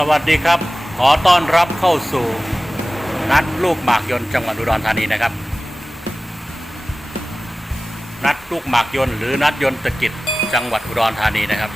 สวัสดีครับ ขอต้อนรับเข้าสู่นัดลูกหมากยนต์จังหวัดอุดรธานีนะครับ นัดลูกหมากยนต์หรือนัดยนต์ตะกิจจังหวัดอุดรธานีนะครับ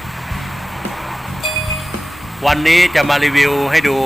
วันนี้จะมารีวิวให้ดู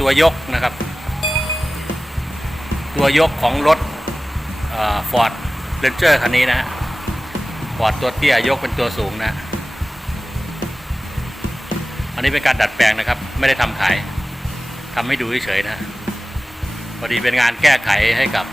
ตัวยกนะครับ ตัวยกของรถฟอร์ดเรนเจอร์คันนี้นะฮะฟอร์ดตัวเตี้ยยกเป็นตัวสูงนะอั นนี้เป็นการดัดแปลงนะครับ ไม่ได้ทำขายทำให้ดูเฉยๆนะพอดีเป็นงานแก้ไขให้กับ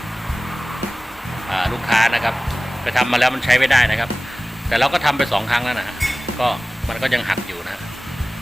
ลูกค้านะครับไปทำมาแล้วมันใช้ไม่ได้นะครับ แต่เราก็ทำไปสองครั้งแล้วนะฮะก็มันก็ยังหักอยู่นะ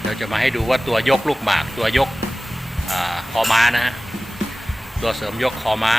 เดี๋ยวจะมาให้ดูว่าตัวยกลูกหมาก ตัวยกอคอม้านะฮะตัวเสริมยกคอม้า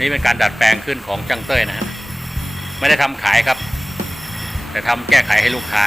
นี่เป็นการดัดแปลงขึ้นของจังเต้ยนะฮะไม่ได้ทำขายครับ แต่ทำแก้ไขให้ลูกค้า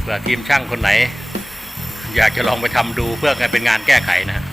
เผื่อทีมช่างคนไหน อยากจะลองไปทำดูเพื่อเป็นงานแก้ไขนะฮะ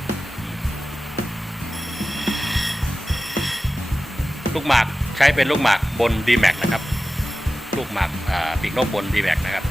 ลูกหมากใช้เป็นลูกหมากบน d m a x นะครับ ลูกหมากปีกนกบน d m a x นะครับ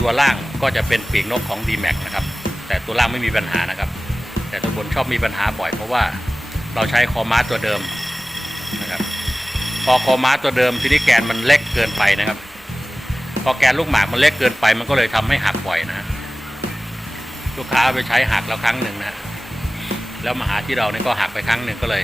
ตัวล่างก็จะเป็นปีกนกของ d m a x นะครับ แต่ตัวล่างไม่มีปัญหานะครับ แต่ตัวบนชอบมีปัญหาบ่อยเพราะว่าเราใช้คอม้าตัวเดิมนะครับ พอคอม้าตัวเดิมทีนี้แกนมันเล็กเกินไปนะครับ พอแกนลูกหมากมันเล็กเกินไป มันก็เลยทำให้หักบ่อยนะลูกค้าเอาไปใช้หักแล้วครั้งหนึ่งนะฮะแล้วมาหาที่เราเนี่ยก็หักไปครั้งหนึ่งก็เลย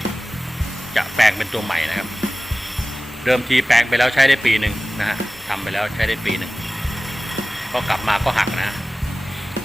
จะแปลงเป็นตัวใหม่นะครับ เดิมทีแปลงไปแล้วใช้ได้ปีหนึ่งนะฮะทำไปแล้วใช้ได้ปีหนึ่งก็กลับมาก็หักนะ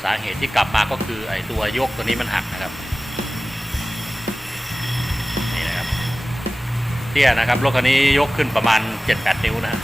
สาเหตุที่กลับมาก็คือไอ้ตัวยกตัวนี้มันหักนะครับนี่นะครับเตี้ยนะครับรถคันนี้ยกขึ้นประมาณ 7-8 นิ้วนะฮะ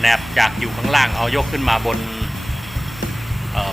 แนบจากอยู่ข้างล่างเอายกขึ้นมาบน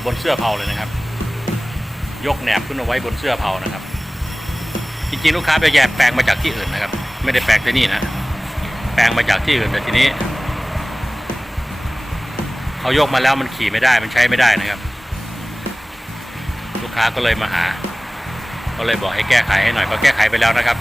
บนเสื้อเผาเลยนะครับ ยกแหนบขึ้นมาไว้บนเสื้อเผานะครับ จริงๆลูกค้าไปแยกแปลงมาจากที่อื่นนะครับ ไม่ได้แปลงที่นี่นะ แปลงมาจากที่อื่นแต่ทีนี้เขายกมาแล้วมันขี่ไม่ได้มันใช้ไม่ได้นะครับ ลูกค้าก็เลยมาหา ก็เลยบอกให้แก้ไขให้หน่อยก็แก้ไขไปแล้วนะครับ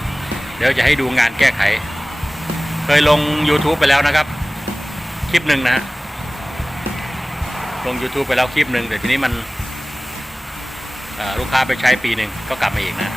เดี๋ยวจะให้ดูงานแก้ไข เคยลง YouTube ไปแล้วนะครับ คลิปหนึ่งนะลง YouTube ไปแล้วคลิปหนึ่งแต่ทีนี้มันลูกค้าไปใช้ปีหนึ่งก็กลับมาอีกนะ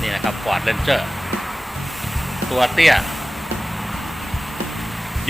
นี่นะครับ Ford Ranger ตัวเตี้ย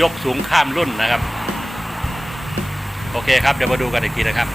ยกสูงข้ามรุ่นนะครับ โอเคครับ เดี๋ยวมาดูกันอีกทีนะครับ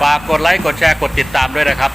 ฝากกดไลค์ กดแชร์ กดติดตามด้วยนะครับ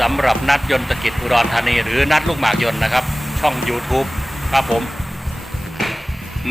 สำหรับนัดยนต์ตะกิจอุดรธานี หรือนัดลูกหมากยนต์นะครับ ช่อง YouTube ครับผม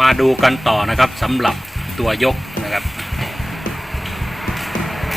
มาดูกันต่อนะครับสำหรับตัวยกนะครับ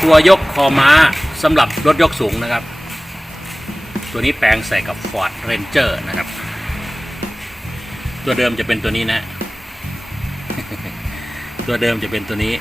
ตัวยกคอม้าสำหรับรถยกสูงนะครับ ตัวนี้แปลงใส่กับ Ford Ranger นะครับ ตัวเดิมจะเป็นตัวนี้นะ ตัวเดิมจะเป็นตัวนี้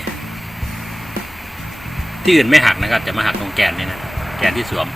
ที่อื่นไม่หักนะครับ จะมาหักตรงแกนนี่นะแกนที่สวม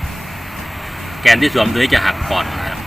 แกนที่สวมตัวนี้จะหักก่อนนะครับ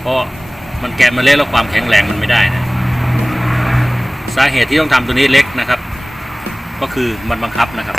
เพราะ มันแกนมันเล็กแล้วความแข็งแรงมันไม่ได้นะสาเหตุที่ต้องทำตัวนี้เล็กนะครับ ก็คือมันบังคับนะครับ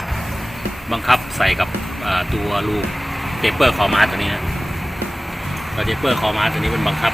บังคับใส่กับตัวลูกเทปเปอร์คอมาตัวนี้นะตัวเทปเปอร์คอมาตัวนี้มันบังคับ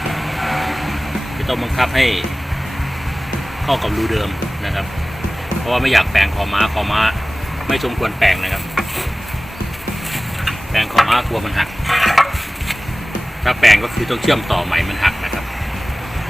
จะต้องบังคับให้เข้ากับรูเดิมนะครับ เพราะว่าไม่อยากแปลงคอมาคอมาไม่สมควรแปลงนะครับ แปลงคอมากลัวมันหัก ถ้าแปลงก็คือต้องเชื่อมต่อใหม่มันหักนะครับ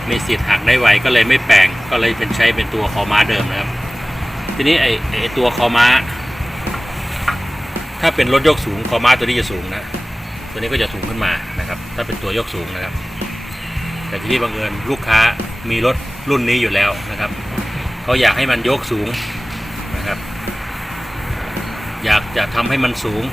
มีสิทธิ์หักได้ไวก็เลยไม่แปลงก็เลยเป็นใช้เป็นตัวคอม้าเดิมนะครับ ทีนี้ไอไอตัวคอม้า ถ้าเป็นรถยกสูงคอม้าตัวนี้จะสูงนะตัวนี้ก็จะสูงขึ้นมานะครับ ถ้าเป็นตัวยกสูงนะครับ แต่ที่นี้บังเอิญลูกค้ามีรถรุ่นนี้อยู่แล้วนะครับเขาอยากให้มันยกสูงนะครับ อยากจะทำให้มันสูง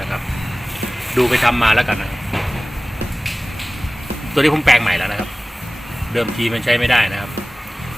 นะครับ ดูไปทำมาแล้วกันนะตัวนี้ผมแปลงใหม่แล้วนะครับ เดิมทีมันใช้ไม่ได้นะครับ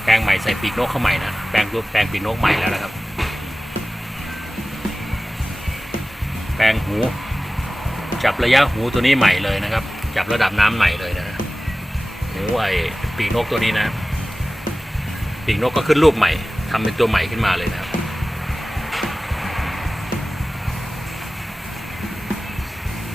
แปลงใหม่ใส่ปีกนกเข้าใหม่นะ แปลงตัวแปลงปีกนกใหม่แล้วนะครับ แปลงหู จับระยะหูตัวนี้ใหม่เลยนะครับ จับระดับน้ำใหม่เลยนะหูไอปีกนกตัวนี้นะ ปีกนกก็ขึ้นรูปใหม่ทำเป็นตัวใหม่ขึ้นมาเลยนะครับ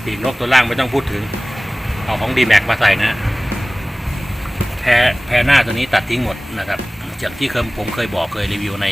ปีกนกตัวล่างไม่ต้องพูดถึง เอาของดีแม็กมาใส่นะ แทรแพรหน้าตัวนี้ตัดทิ้งหมดนะครับจากที่เคยผมเคยบอกเคยรีวิวใน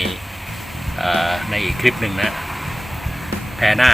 ในอีกคลิปหนึ่งนะแพรหน้า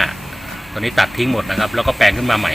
ตัวนี้ตัดทิ้งหมดนะครับ แล้วก็แปลงขึ้นมาใหม่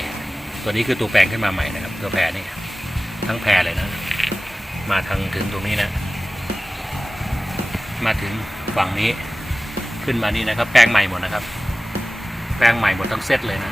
ตัวนี้คือตัวแปลงขึ้นมาใหม่นะครับ ตัวแพรนี่ทั้งแพรเลยนะ มาทางถึงตรงนี้นะ มาถึงฝั่งนี้ขึ้นมานี่นะครับ แปลงใหม่หมดนะครับ แปลงใหม่หมดทั้งเซตเลยนะ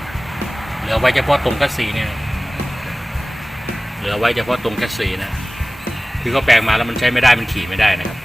เหลือไว้เฉพาะตรงกัสซีเนี่ยเหลือไว้เฉพาะตรงแคสซีนะ คือเขาแปลงมาแล้วมันใช้ไม่ได้มันขี่ไม่ได้นะครับ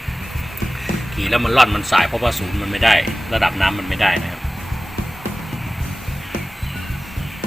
ขี่แล้วมันร่อนมันสายเพราะว่าศูนย์มันไม่ได้ ระดับน้ำมันไม่ได้นะครับ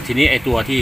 ทีนี้ไอตัวที่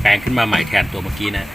แปลงขึ้นมาใหม่แทนตัวเมื่อกี้นะ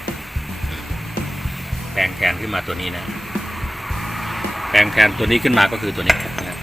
แปลงแทนขึ้นมาตัวนี้นะ แปลงแทนตัวนี้ขึ้นมาก็คือตัวนี้นะครับ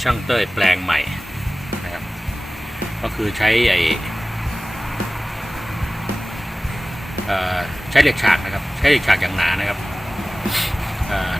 ช่างเต้ยแปลงใหม่นะครับ ก็คือใช้ไอ ใช้เหล็กฉากนะครับ ใช้เหล็กฉากอย่างหนานะครับ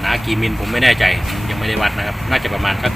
หนากี่มิลผมไม่แน่ใจยังไม่ได้วัดนะครับ น่าจะประมาณสัก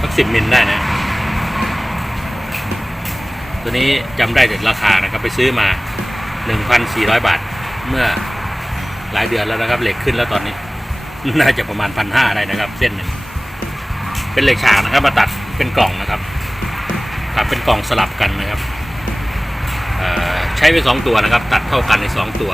สักสิบมิลได้นะ ตัวนี้จำได้แต่ราคานะครับ ไปซื้อมา1,400บาท เมื่อหลายเดือนแล้วนะครับ เหล็กขึ้นแล้วตอนนี้ น่าจะประมาณพันห้าได้นะครับ เส้นหนึ่งเป็นเหล็กฉากนะครับ มาตัดเป็นกล่องนะครับตัดเป็นกล่องสลับกันนะครับ ใช้ไปสองตัวนะครับ ตัดเท่ากันในสองตัว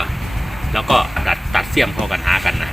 แล้วก็ตัดตัดเสียมเข้ากันหากันนะ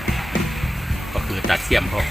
ก็คือตัดเสียมเข้า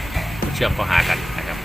เชื่อมเข้าหากันนะครับ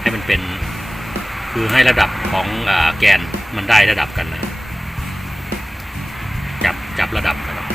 ให้มันเป็นคือให้ระดับของอแกนมันได้ระดับกันนะจับจับระดับนะครับ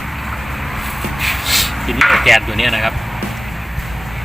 ทีนี้แกนตัวเนี้ยนะครับ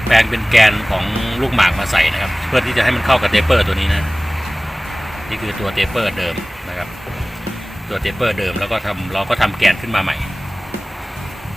แปลงเป็นแกนของลูกหมากมาใส่นะครับ เพื่อที่จะให้มันเข้ากับเทปเปอร์ตัวนี้นะ นี่คือตัวเทปเปอร์เดิมนะครับ ตัวเทปเปอร์เดิมแล้วก็ทำเราก็ทำแกนขึ้นมาใหม่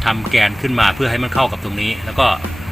ทำแกนขึ้นมาเพื่อให้มันเข้ากับตรงนี้ แล้วก็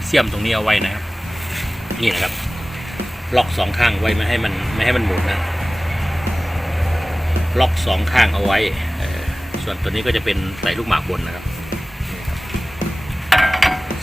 เสียมตรงนี้เอาไว้นะครับ นี่นะครับ ล็อกสองข้างไว้ไม่ให้มันไม่ให้มันหมุนนะ ล็อกสองข้างเอาไว้ ส่วนตัวนี้ก็จะเป็นใส่ลูกหมากบนนะครับนี่ครับ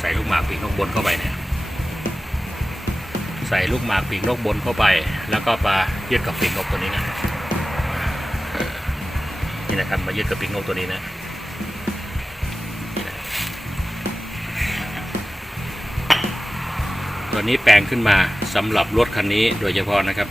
ใส่ลูกหมากปีกนกบนเข้าไปเนี่ยใส่ลูกหมากปีกนกบนเข้าไป แล้วก็มายึดกับปีกนกตัวนี้นะ นี่นะครับ มายึดกับปีกนกตัวนี้นะตัวนี้แปลงขึ้นมาสำหรับรถคันนี้โดยเฉพาะนะครับ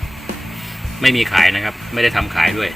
ไม่มีขายนะครับ ไม่ได้ทำขายด้วย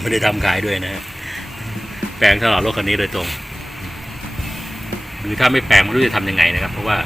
ไม่ได้ทำขายด้วยนะฮะแปลงสำหรับรถคันนี้โดยตรงหรือถ้าไม่แปลงไม่รู้จะทำยังไงนะครับ เพราะว่า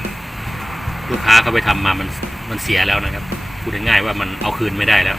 ลูกค้าเขาไปทำมามันมันเสียแล้วนะครับพูดง่ายๆว่ามันเอาคืนไม่ได้แล้ว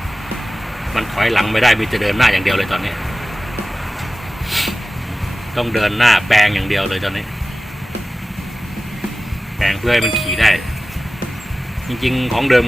มันถอยหลังไม่ได้มีแต่เดินหน้าอย่างเดียวเลยตอนนี้ ต้องเดินหน้าแปลงอย่างเดียวเลยตอนนี้ แปลงเพื่อให้มันขี่ได้ จริงๆของเดิม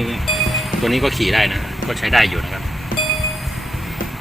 ตัวนี้ก็ขี่ได้นะ ก็ใช้ได้อยู่นะครับ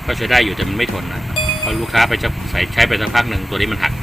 ก็ใช้ได้อยู่แต่มันไม่ทนนะพอลูกค้าไปจะใส่ใช้ไปสักพักหนึ่งตัวนี้มันหัก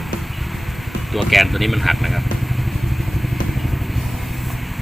ตัวแกนตัวนี้มันหักนะครับ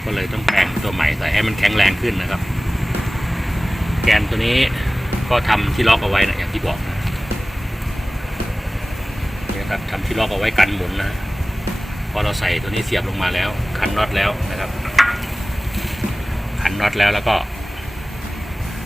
ก็เลยต้องแปลงตัวใหม่ใส่ให้มันแข็งแรงขึ้นนะครับ แกนตัวนี้ ก็ทำที่ล็อกเอาไว้นะอย่างที่บอกนะนี่ครับทำที่ล็อกเอาไว้กันหมุนนะพอเราใส่ตัวนี้เสียบลงมาแล้ว คันน็อตแล้วนะครับ คันน็อตแล้วแล้วก็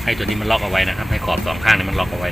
ให้ตัวนี้มันล็อกเอาไว้นะครับ ให้ขอบสองข้างนี้มันล็อกเอาไว้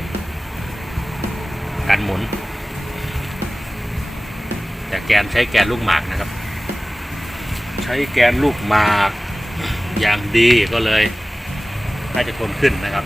กันหมุน แต่แกนใช้แกนลูกหมากนะครับ ใช้แกนลูกหมากอย่างดีก็เลย น่าจะทนขึ้นนะครับ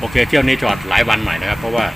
โอเคเที่ยวนี้จอดหลายวันหน่อยนะครับ เพราะว่า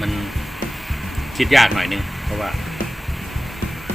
มันคิดยากหน่อยนึง เพราะว่า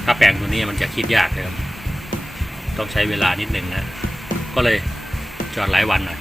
ถ้าแปลงตัวนี้มันจะคิดยากนะครับ ต้องใช้เวลานิดนึงนะ ก็เลยจอดหลายวันหน่อย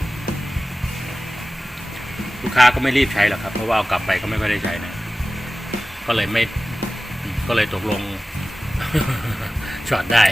ลูกค้าก็ไม่รีบใช้หรอกครับ เพราะว่าเอากลับไปก็ไม่ค่อยได้ใช้นะ ก็เลยไม่ ก็เลยตกลงจอดได้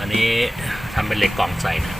อันนี้ทำเป็นเหล็กกล่องใส่นะ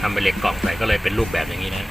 ทำเป็นเหล็กกล่องใส่ก็เลยเป็นรูปแบบอย่างนี้นะ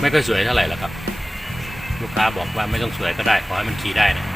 ไม่ค่อยสวยเท่าไหร่หรอกครับ ลูกค้าบอกว่าไม่ต้องสวยก็ได้ขอให้มันขี่ได้นะ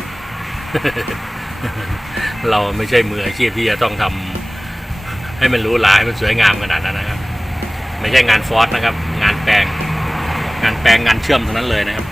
เราไม่ใช่มืออาชีพที่จะต้องทำให้มันรู้หลาให้มันสวยงามขนาดนั้นนะครับ ไม่ใช่งานฟอสนะครับ งานแปลง งานแปลงงานเชื่อมทั้งนั้นเลยนะครับ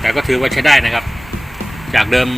แต่ก็ถือว่าใช้ได้นะครับ จากเดิม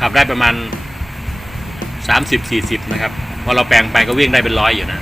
ขับได้ประมาณสามสิบสี่สิบนะครับ พอเราแปลงไปก็วิ่งได้เป็นร้อยอยู่นะ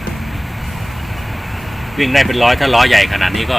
วิ่งได้เป็นร้อยถ้าล้อใหญ่ขนาดนี้ก็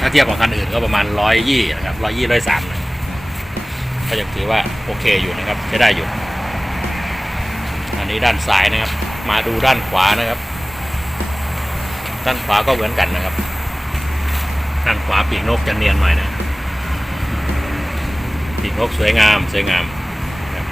ถ้าเทียบกับคันอื่นก็ประมาณร้อยยี่นะครับร้อยยี่ร้อยสามก็ยังถือว่าโอเคอยู่นะครับใช้ได้อยู่ อันนี้ด้านซ้ายนะครับ มาดูด้านขวานะครับ ด้านขวาก็เหมือนกันนะครับ ด้านขวาปีกนกจะเนียนหน่อยนะปีกนกสวยงามสวยงามครับ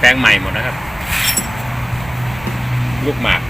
แปลงใหม่หมดนะครับ ลูกหมาก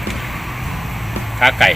ขาไก่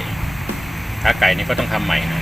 ขาไก่นี่ก็ต้องทำใหม่นะ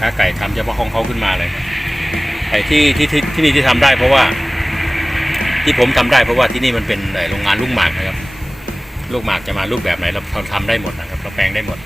ขาไก่ทำเฉพาะของเขาขึ้นมาเลยไอ้ที่ที่ที่ที่นี่ที่ทำได้เพราะว่า ที่ผมทำได้เพราะว่าที่นี่มันเป็นเอ่อโรงงานลูกหมากนะครับ ลูกหมากจะมารูปแบบไหนเราเราทำได้หมดนะครับ เราแปลงได้หมด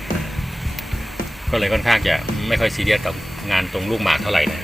ก็เลยค่อนข้างจะไม่ค่อยซีเรียสกับงานตรงลูกหมากเท่าไหร่นะ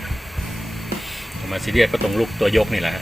มาซีเรียสก็ตรงลูกตัวยกนี่แหละ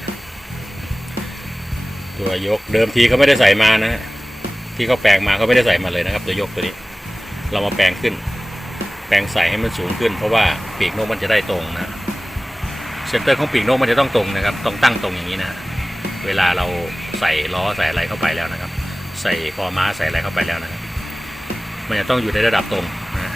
ตัวยกเดิมทีเขาไม่ได้ใส่มานะ ที่เขาแปลงมาเขาไม่ได้ใส่มาเลยนะครับ ตัวยกตัวนี้ เรามาแปลงขึ้น แปลงใส่ให้มันสูงขึ้น เพราะว่าปีกนกมันจะได้ตรงนะเซนเตอร์ของปีกนกมันจะต้องตรงนะครับต้องตั้งตรงอย่างนี้นะเวลาเราใส่ล้อใส่อะไรเข้าไปแล้วนะครับ ใส่คอม้าใส่อะไรเข้าไปแล้วนะครับ มันจะต้องอยู่ในระดับตรงนะ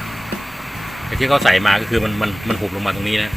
แต่ที่เขาใส่มาก็คือมันมันมันหุบลงมาตรงนี้นะ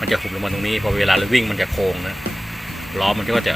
มันจะหุบลงมาตรงนี้พอเวลาเราวิ่งมันจะโค้งนะล้อมันก็จะ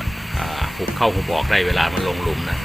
หุบเข้าหุบออกได้เวลามันลงหลุมนะ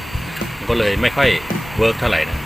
มันก็เลยไม่ค่อยเวิร์กเท่าไหร่นะ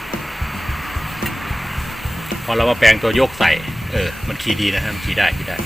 พอเรามาแปลงตัวยกใส่ เออ มันขี่ดีนะฮะมันขี่ได้ขี่ได้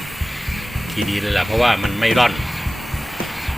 ขี่ดีเลยแหละเพราะว่ามันไม่ร่อน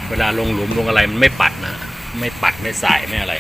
เวลาลงหลุมลงอะไรมันไม่ปัดนะ ไม่ปัดไม่สายไม่อะไร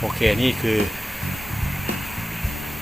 โอเคนี่คือ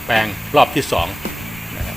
แปลงรอบที่สองนะครับ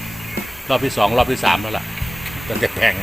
รอบที่สองรอบที่สามแล้วล่ะตั้งแต่แปลง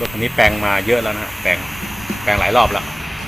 รถคันนี้แปลงมาเยอะแล้วนะแปลงแปลงหลายรอบแล้ว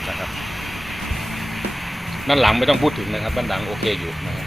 นะครับด้านหลังไม่ต้องพูดถึงนะครับด้านหลังโอเคอยู่นะครับ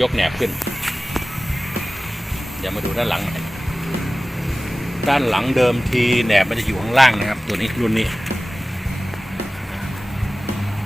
ยกแหนบขึ้นเดี๋ยวมาดูด้านหลังหน่อยด้านหลังเดิมทีแหนบมันจะอยู่ข้างล่างนะครับ ตัวนี้รุ่นนี้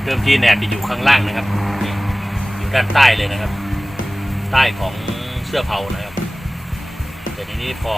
เดิมทีแหนบจะอยู่ข้างล่างนะครับอยู่ด้านใต้เลยนะครับ ใต้ของเสื้อเผานะครับแต่ทีนี้พอ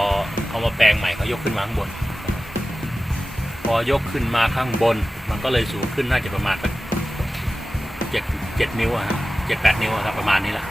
เขามาแปลงใหม่เขายกขึ้นมาข้างบน พอยกขึ้นมาข้างบน มันก็เลยสูงขึ้นน่าจะประมาณสักเจ็ดเจ็ดนิ้วอะครับเจ็ดแปดนิ้วครับประมาณนี้แหละ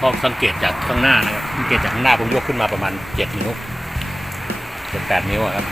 ก็สังเกตจากข้างหน้านะครับสังเกตจากข้างหน้าผมยกขึ้นมาประมาณเจ็ดนิ้วเจ็ดแปดนิ้วครับ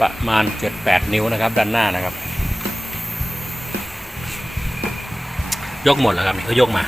ประมาณเจ็ดแปดนิ้วนะครับ ด้านหน้านะครับ ยกหมดแล้วครับนี่เขายกมา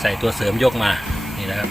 ใส่ตัวเสริมยกมานี่นะครับ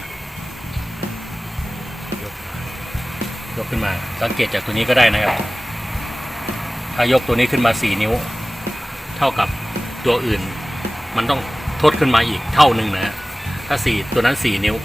ยกขึ้นมา สังเกตจากตัวนี้ก็ได้นะครับ ถ้ายกตัวนี้ขึ้นมาสี่นิ้ว เท่ากับตัวอื่น มันต้องทดขึ้นมาอีกเท่าหนึ่งนะ ถ้าสี่ตัวนั้นสี่นิ้ว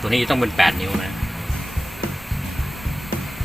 ตัวนี้ต้องเป็นแปดนิ้วนะ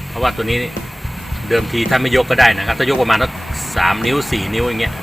เพราะว่าตัวนี้เดิมทีถ้าไม่ยกก็ได้นะครับ ถ้ายกประมาณสักสามนิ้วสี่นิ้วอย่างเงี้ย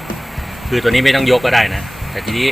คือตัวนี้ไม่ต้องยกก็ได้นะ แต่ทีนี้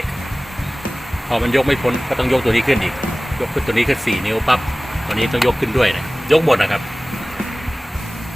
พอมันยกไม่พ้นก็ต้องยกตัวนี้ขึ้นอีก ยกขึ้นตัวนี้ขึ้นสี่นิ้วปั๊บตัวนี้ต้องยกขึ้นด้วยนะยกหมดนะครับ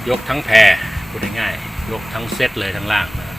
ยกทั้งแพรพูดง่ายๆยกทั้งเซตเลยทั้งล่างนะครับ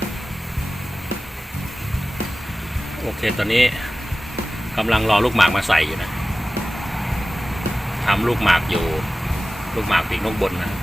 โอเคตอนนี้กำลังรอลูกหมากมาใส่อยู่นะทำลูกหมากอยู่ ลูกหมากปีกนกบนนะครับ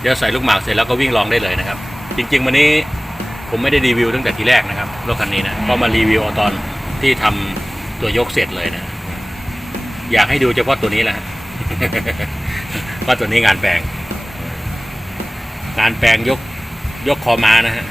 เดี๋ยวใส่ลูกหมากเสร็จแล้วก็วิ่งลองได้เลยนะครับ จริง ๆ วันนี้ผมไม่ได้รีวิวตั้งแต่ทีแรกนะครับรถคันนี้นะก็มารีวิวอตอนที่ทำตัวยกเสร็จเลยนะ อยากให้ดูเฉพาะตัวนี้แหละฮะเพราะตัวนี้งานแปลง งานแปลงยกยกคอม้านะฮะ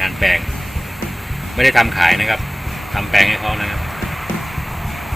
งานแปลง ไม่ได้ทำขายนะครับทำแปลงให้เขานะครับ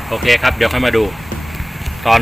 โอเคครับ เดี๋ยวค่อยมาดู ตอน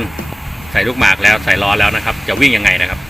ใส่ลูกหมากแล้วใส่ล้อแล้วนะครับ จะวิ่งยังไงนะครับ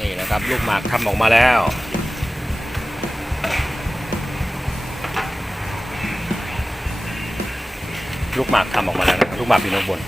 นี่นะครับ ลูกหมากทำออกมาแล้วลูกหมากทำออกมาแล้วนะครับลูกหมากปีนบน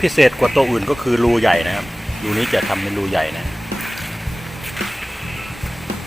พิเศษกว่าตัวอื่นก็คือรูใหญ่นะครับ รูนี้จะทำเป็นรูใหญ่นะ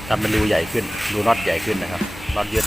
ทำเป็นรูใหญ่ขึ้น รูน็อตใหญ่ขึ้นนะครับน็อตยึด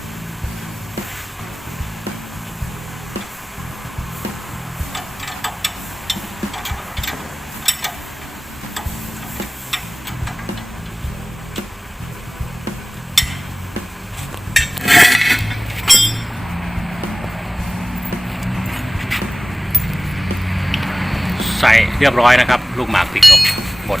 เรียบร้อยนะครับ ลูกหมากปีกนกหมด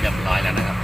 เรียบร้อยแล้วนะครับ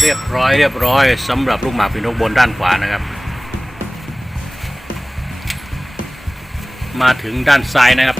เรียบร้อยเรียบร้อยสำหรับลูกหมากปีกนกบนด้านขวานะครับ มาถึงด้านซ้ายนะครับ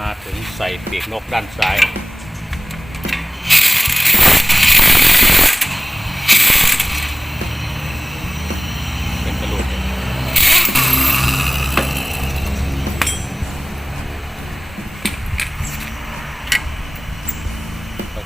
มาถึงใส่ปีกนกด้านซ้าย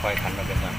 อยๆคันมาเป็นแบบ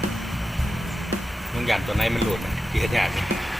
นุ่งยานตัวไหนมันหลุดนะที่กระยากเลยด้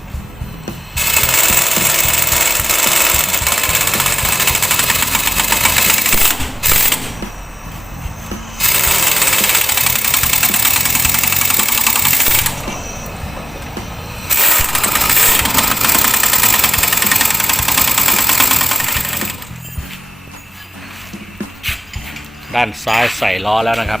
านซ้ายใส่ล้อแล้วนะครับ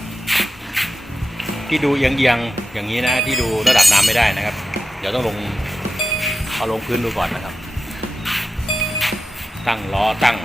ที่ดูเอียงๆอย่างนี้นะที่ดูระดับน้ำไม่ได้นะครับ เดี๋ยวต้องลงเอาลงพื้นดูก่อนนะครับ ตั้งล้อตั้ง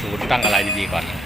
ศูนย์ตั้งอะไรดีๆก่อนนะ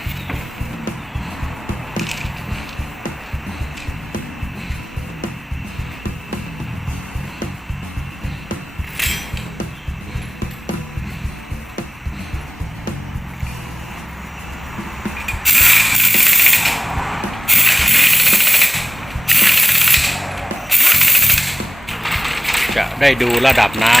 ได้ดูระดับน้ำ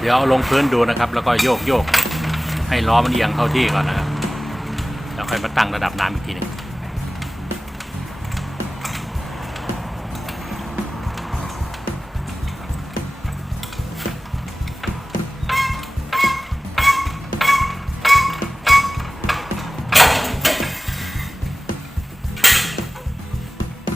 เดี๋ยวเอาลงพื้นดูนะครับ แล้วก็โยกโยกให้ล้อมันเอียงเข้าที่ก่อนนะครับแล้วค่อยมาตั้งระดับน้ำอีกทีหนึ่ง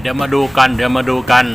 เดี๋ยวมาดูกัน เดี๋ยวมาดูกัน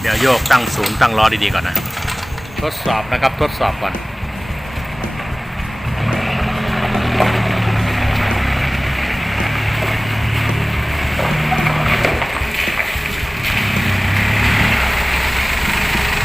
เดี๋ยวโยกตั้งศูนย์ตั้งล้อดีๆก่อนนะ ทดสอบนะครับทดสอบก่อน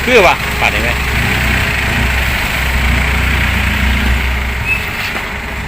คือวะปัดได้ไหม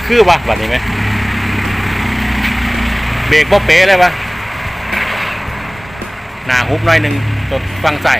คือวะปัดได้ไหม เบรกบ่เป๊ะเลยวะหนาฮุบหน่อยหนึ่งตัวฟังใส่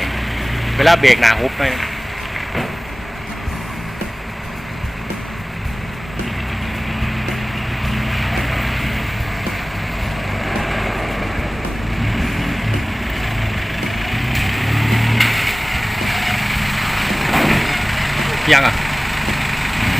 เวลาเบรกหนาฮุบหน่อยยังอะ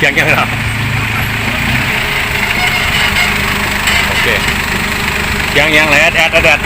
ยังยังเหรอโอเค ยังยังเลยแอดแอดแอดแอด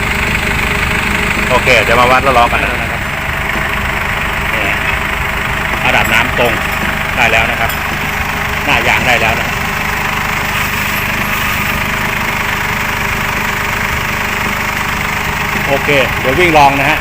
โอเคเดี๋ยวมาวัดแล้วล้อกันนะครับระดับน้ำตรงได้แล้วนะครับ หน้ายางได้แล้วนะโอเค เดี๋ยววิ่งลองนะฮะ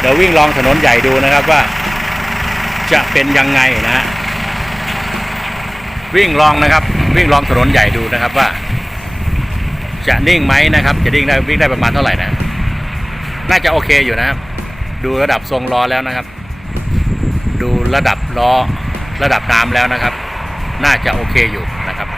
เดี๋ยววิ่งลองถนนใหญ่ดูนะครับว่า จะเป็นยังไงนะฮะวิ่งลองนะครับ วิ่งลองถนนใหญ่ดูนะครับว่า จะนิ่งไหมนะครับ จะนิ่งได้วิ่งได้ประมาณเท่าไหร่นะ น่าจะโอเคอยู่นะครับ ดูระดับทรงล้อแล้วนะครับ ดูระดับล้อระดับน้ำแล้วนะครับ น่าจะโอเคอยู่นะครับ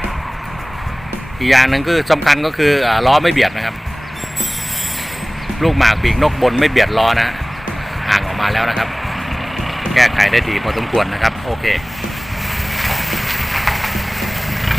อีกอย่างหนึ่งคือสำคัญก็คืออล้อไม่เบียดนะครับ ลูกหมากปีกนกบนไม่เบียดล้อนะฮะห่างออกมาแล้วนะครับ แก้ไขได้ดีพอสมควรนะครับ โอเค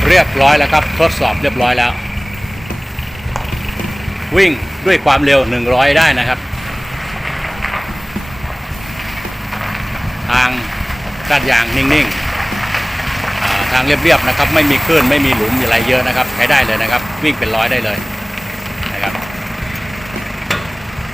เรียบร้อยแล้วครับ ทดสอบเรียบร้อยแล้ว วิ่งด้วยความเร็ว 100 ได้นะครับ ทางกัดยางนิ่งๆ ทางเรียบๆนะครับ ไม่มีคลื่นไม่มีหลุมอะไรเยอะนะครับ ใช้ได้เลยนะครับ วิ่งเป็นร้อยได้เลยนะครับ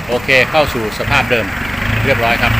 โอเคเข้าสู่สภาพเดิมเรียบร้อยครับ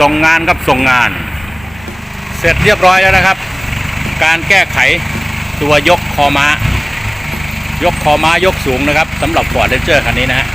ส่งงานครับส่งงาน เสร็จเรียบร้อยแล้วนะครับ การแก้ไขตัวยกคอม้า ยกคอม้ายกสูงนะครับสำหรับ Ford Ranger คันนี้นะฮะ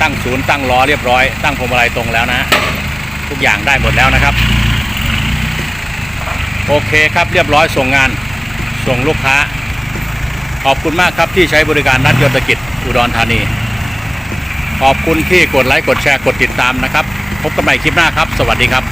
ตั้งศูนย์ตั้งล้อเรียบร้อย ตั้งพวงมาลัยตรงแล้วนะทุกอย่างได้หมดแล้วนะครับ โอเคครับเรียบร้อยส่งงานส่งลูกค้า ขอบคุณมากครับที่ใช้บริการนัดยนตกิจอุดรธานี ขอบคุณที่กดไลค์กดแชร์กดติดตามนะครับ พบกันใหม่คลิปหน้าครับ สวัสดีครับ